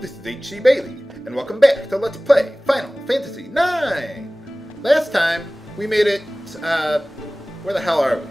this is H.C. Bailly, and welcome back to Let's Play Final Fantasy IX! Last time, we made it, uh, where the hell are we?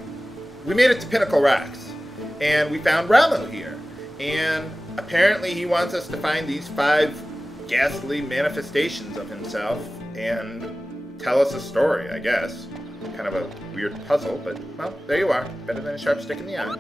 We made it to Pinnacle Rocks, and we found Ramuh here, and apparently he wants us to find these five ghastly manifestations of himself, and tell us a story, I guess. Kind of a weird puzzle, but, well, there you are. Better than a sharp stick in the eye.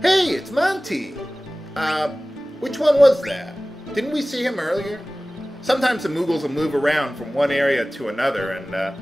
Hey, it's Monty! Uh, which one was that? Didn't we see him earlier? Sometimes the Moogles will move around from one area to another, and, uh,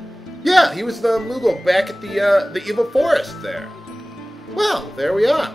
yeah, he was the Moogle back at the, uh, the Evil Forest there. Well, there we are.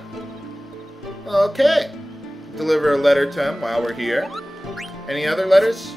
Okay. Deliver a letter to him while we're here. Any other letters?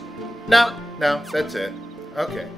No, no, that's it. Okay.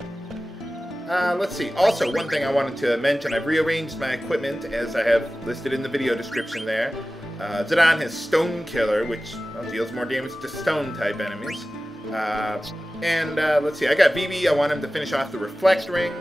Uh, let's see. Also, one thing I wanted to mention, I've rearranged my equipment as I have listed in the video description there. Uh, Zidane has Stone Killer, which deals more damage to stone-type enemies. Uh, and uh, let's see, I got Vivi, I want him to finish off the Reflect Ring.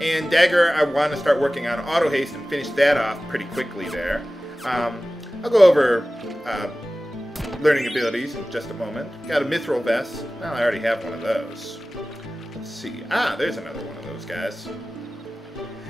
And Dagger, I want to start working on Auto Haste and finish that off pretty quickly there. Um, I'll go over uh, learning abilities in just a moment. Got a Mythril Vest. Well, I already have one of those. Let's see. Ah, there's another one of those guys.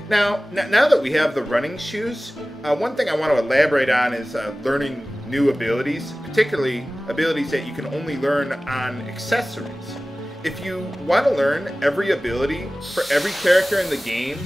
Now, now that we have the running shoes, uh, one thing I want to elaborate on is uh, learning new abilities, particularly abilities that you can only learn on accessories. If you want to learn every ability for every character in the game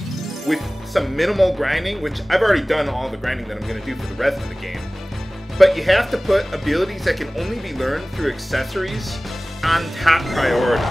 with some minimal grinding, which I've already done all the grinding that I'm going to do for the rest of the game, but you have to put abilities that can only be learned through accessories on top priority.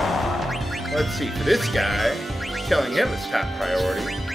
Let's see, for this guy, killing him is top priority.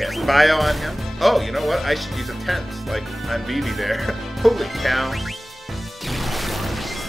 Cast Bio on him. Oh, you know what? I should use a tense, like on Vivi there. Holy cow.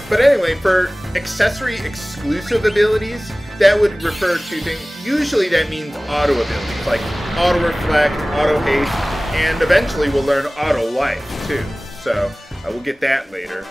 But anyway, for accessory exclusive abilities, that would refer to things. Usually that means auto abilities, like auto reflect, auto haste, and eventually we'll learn auto life too. So uh, we'll get that later.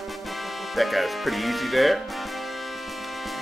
That guy's pretty easy there.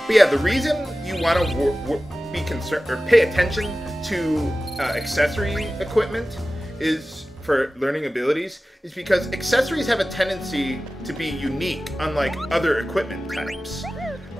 But yeah, the reason you want to be concerned or pay attention to uh, accessory equipment is for learning abilities is because accessories have a tendency to be unique, unlike other equipment types.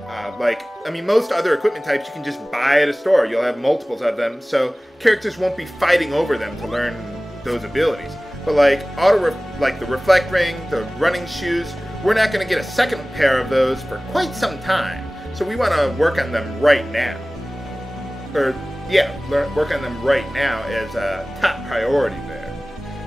Uh, like, I mean, most other equipment types you can just buy at a store. You'll have multiples of them, so characters won't be fighting over them to learn those abilities. But like auto, like the reflect ring, the running shoes, we're not going to get a second pair of those for quite some time. So we want to work on them right now. Or yeah, learn, work on them right now as a top priority there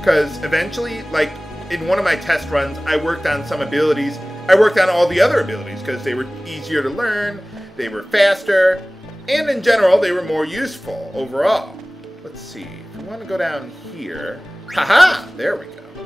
because eventually, like in one of my test runs, I worked on some abilities. I worked on all the other abilities because they were easier to learn, they were faster, and in general, they were more useful overall. Let's see. If we want to go down here, haha, there we go.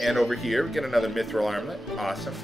And over here, we get another mythril armlet. Awesome.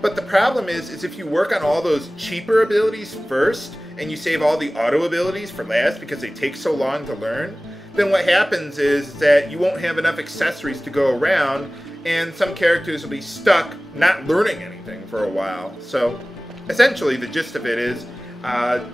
But the problem is, is if you work on all those cheaper abilities first, and you save all the auto abilities for last because they take so long to learn, then what happens is that you won't have enough accessories to go around, and some characters will be stuck not learning anything for a while. So, essentially, the gist of it is, uh,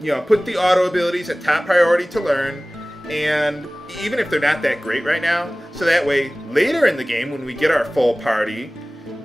you know, put the auto abilities at top priority to learn, and even if they're not that great right now, so that way later in the game when we get our full party,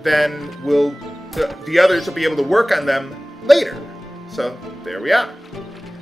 then we'll the, the others will be able to work on them later. So there we are.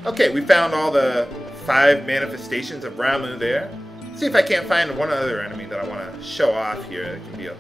Okay, we found all the five manifestations of Ramuh there. See if I can't find one other enemy that I want to show off here that can be a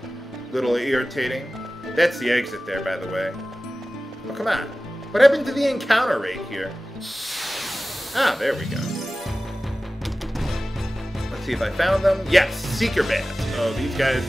little irritating. That's the exit there, by the way. Oh, come on. What happened to the encounter rate here? Ah, there we go. Let's see if I found them. Yes, Seeker Bats. Oh, these guys,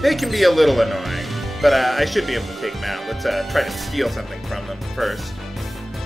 they can be a little annoying, but uh, I should be able to take them out. Let's uh, try to steal something from them first.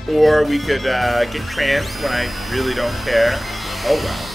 Or we could uh, get Trance when I really don't care. Oh well.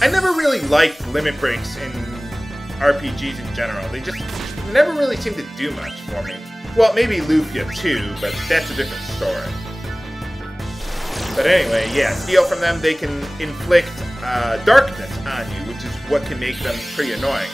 I never really liked limit breaks in RPGs in general. They just never really seem to do much for me. Well, maybe Lufia II, but that's a different story. But anyway, yeah, steal from them, they can inflict uh, darkness on you, which is what can make them pretty annoying.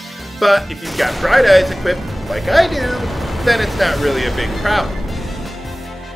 But if you've got Bright Eyes equipped, like I do, then it's not really a big problem.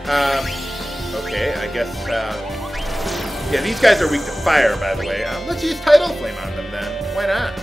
Um, Okay, I guess, uh... Yeah, these guys are weak to fire, by the way. Uh, let's use Tidal Flame on them, then. Why not?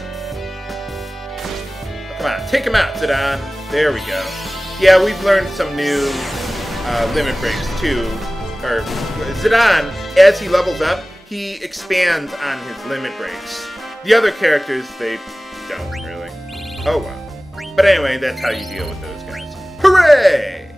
Oh, come on, take him out, Zidane. There we go. Yeah, we've learned some new uh, limit breaks too. Or Zidane, as he levels up, he expands on his limit breaks. The other characters, they don't really. Oh well. But anyway, that's how you deal with those guys. Hooray!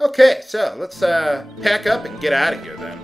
Okay, so let's uh, pack up and get out of here then.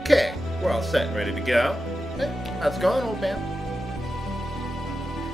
Okay, we're all set and ready to go. How's it going, old man?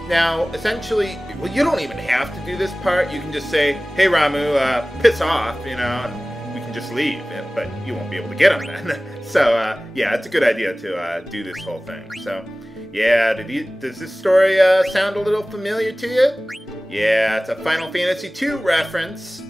Now, essentially, well, you don't even have to do this part. You can just say, hey, Ramuh, uh, piss off, you know, and we can just leave. But you won't be able to get him then. so, uh, yeah, it's a good idea to uh, do this whole thing. So, yeah, you, does this story uh, sound a little familiar to you? Yeah, it's a Final Fantasy II reference.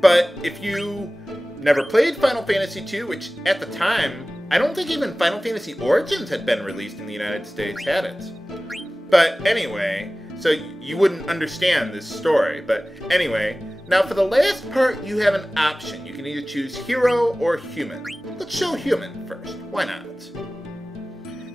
But if you never played Final Fantasy II, which at the time I don't think even Final Fantasy Origins had been released in the United States, had it? But anyway, so you wouldn't understand this story. But anyway, now for the last part, you have an option. You can either choose hero or human. Let's show human first. Why not?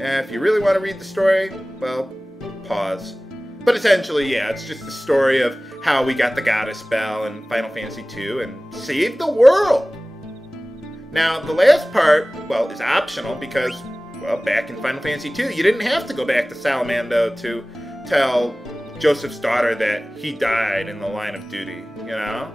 And if you really want to read the story, well, pause. But essentially, yeah, it's just the story of how we got the Goddess Bell in Final Fantasy II and saved the world. Now, the last part, well, is optional because, well, back in Final Fantasy II, you didn't have to go back to Salamando to tell Joseph's daughter that he died in the line of duty, you know?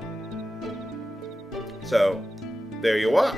So, there you are.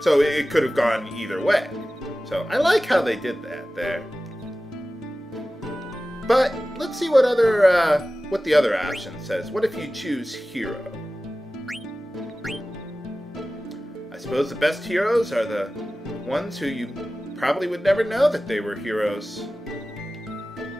So it could have gone either way. So I like how they did that there. But let's see what other uh, what the other option says. What if you choose hero? I suppose the best heroes are the ones who you probably would never know that they were heroes.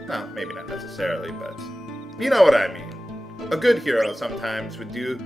Well, maybe not necessarily, but you know what I mean. A good hero sometimes would do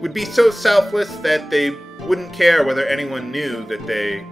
would be so selfless that they wouldn't care whether anyone knew that they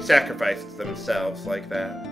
sacrificed themselves like that.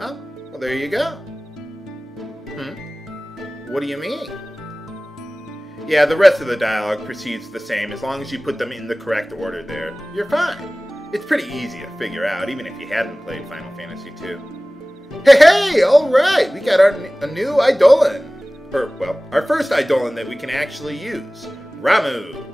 Oh, well there you go. Hmm? What do you mean? Yeah, the rest of the dialogue proceeds the same as long as you put them in the correct order there. You're fine. It's pretty easy to figure out, even if you hadn't played Final Fantasy II. Hey, hey! Alright! We got our, a new Eidolon. Or, well, our first Eidolon that we can actually use. Ramuh.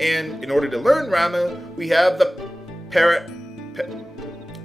And in order to learn Ramuh, we have the Parrot...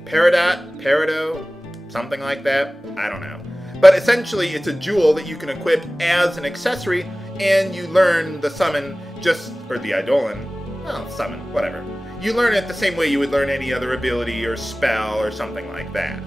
Peridot? Peridot? Something like that? I don't know. But essentially, it's a jewel that you can equip as an accessory and you learn the summon just, or the Eidolon, well, summon, whatever. You learn it the same way you would learn any other ability or spell or something like that.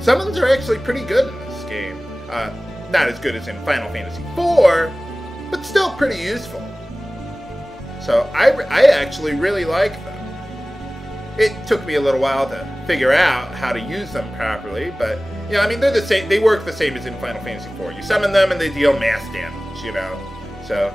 Summons are actually pretty good in this game. Uh, not as good as in Final Fantasy IV, but still pretty useful. So I, I actually really like them. It took me a little while to figure out how to use them properly, but yeah, I mean they're the same. They work the same as in Final Fantasy IV. You summon them and they deal mass damage, you know. So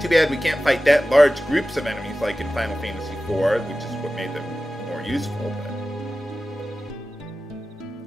too bad we can't fight that large groups of enemies like in Final Fantasy IV, which is what made them more useful. But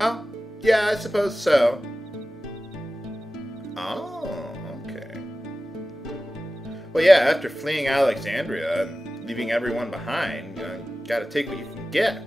oh, yeah, I suppose so. Oh. Well, yeah, after fleeing Alexandria and leaving everyone behind, you know, gotta take what you can get.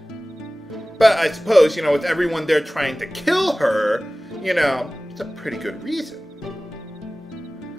But I suppose, you know, with everyone there trying to kill her, you know, it's a pretty good reason.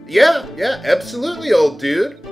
Yeah, yeah, absolutely, old dude.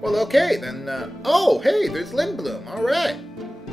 Well, okay, then, uh, oh, hey, there's Lindblum, all right.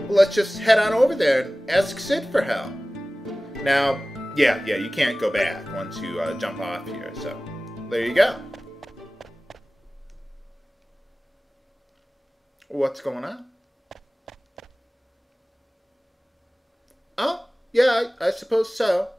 Well, let's just head on over there and ask Sid for help. Now, yeah, yeah, you can't go back once you uh, jump off here, so there you go. What's going on? Oh, yeah, I, I suppose so.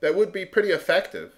That would be pretty effective.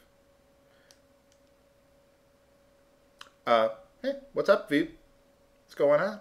Uh, hey, what's up, V? What's going on?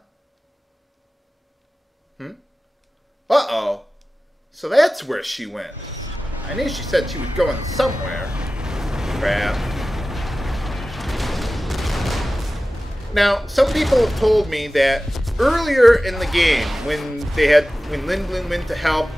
Hmm? Uh-oh. So that's where she went. I knew she said she was going somewhere. Crap. Now, some people have told me that earlier in the game, when they had when Lindblum went to help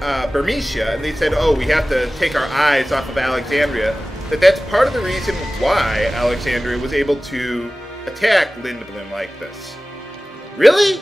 uh, Burmecia, and they said, "Oh, we have to take our eyes off of Alexandria," that that's part of the reason why Alexandria was able to attack Lindblum like this. Really?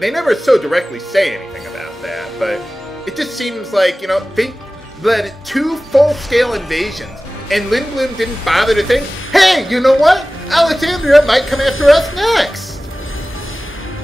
They never so directly say anything about that, but it just seems like, you know, they led two full-scale invasions, and Lindblum didn't bother to think, hey, you know what? Alexandria might come after us next.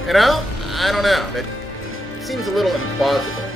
You know? I don't know. That seems a little implausible.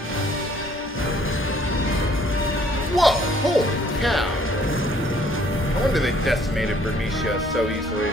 Whoa, holy cow. No wonder they decimated Burmecia so easily.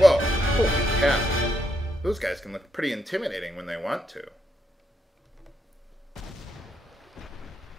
Whoa, holy cow. Those guys can look pretty intimidating when they want to.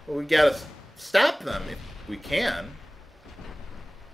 Well, we gotta stop them if we can.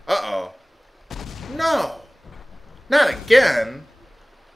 Uh-oh. No! Not again!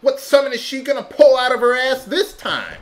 What summon is she gonna pull out of her ass this time?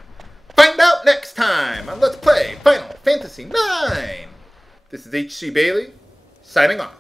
Find out next time on Let's Play Final Fantasy IX! This is H.C. Bailly, signing off.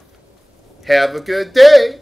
Have a good day!